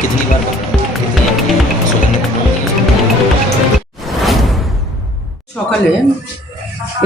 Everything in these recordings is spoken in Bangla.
कितनी बार সকালে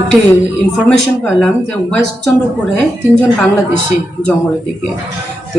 একটি ইনফরমেশন পেলাম যে ওয়েস্ট চন্দ্রপুরে তিনজন বাংলাদেশি জঙ্গলের দিকে। তো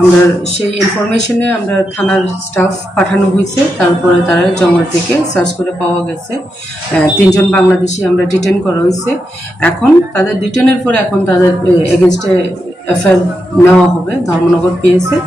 আমরা সেই ইনফরমেশনে আমরা থানার স্টাফ পাঠানো হয়েছে, তারপরে তারা জঙ্গল থেকে সার্চ করে পাওয়া গেছে। তিনজন বাংলাদেশি আমরা ডিটেন করা হয়েছে। এখন তাদের ডিটেনের পরে এখন তাদের এগেনস্টে এফআইআর নেওয়া হবে ধর্মনগর পিএসে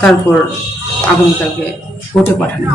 তারপর আগামীকালকে কোর্টে পাঠানো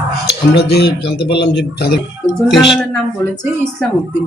আমরা যে জানতে পারলাম যে একজন দালালের নাম বলেছে ইসলাম উদ্দিন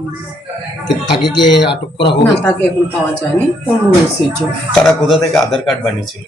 তাকে কি আটক করা না হবে তাকে এখন পাওয়া যায়নি কোন তারা কোথা থেকে আধার কার্ড বানিয়েছিল?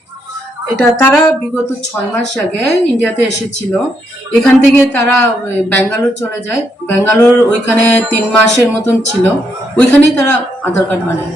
এটা তারা বিগত ছয় মাস আগে ইন্ডিয়াতে এসেছিল। এখান থেকে তারা ব্যাঙ্গালোর চলে যায়। ব্যাঙ্গালোর ওইখানে তিন মাসের মতন ছিল। ওইখানেই তারা আধার কার্ড বানায়।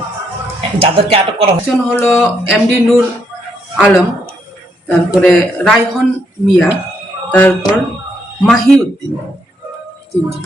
যাদেরকে আটক করা হয়েছে। হলো এমডি নূর আলম তারপরে রায়হন মিয়া তারপর মাহিউদ্দিন তিনজন।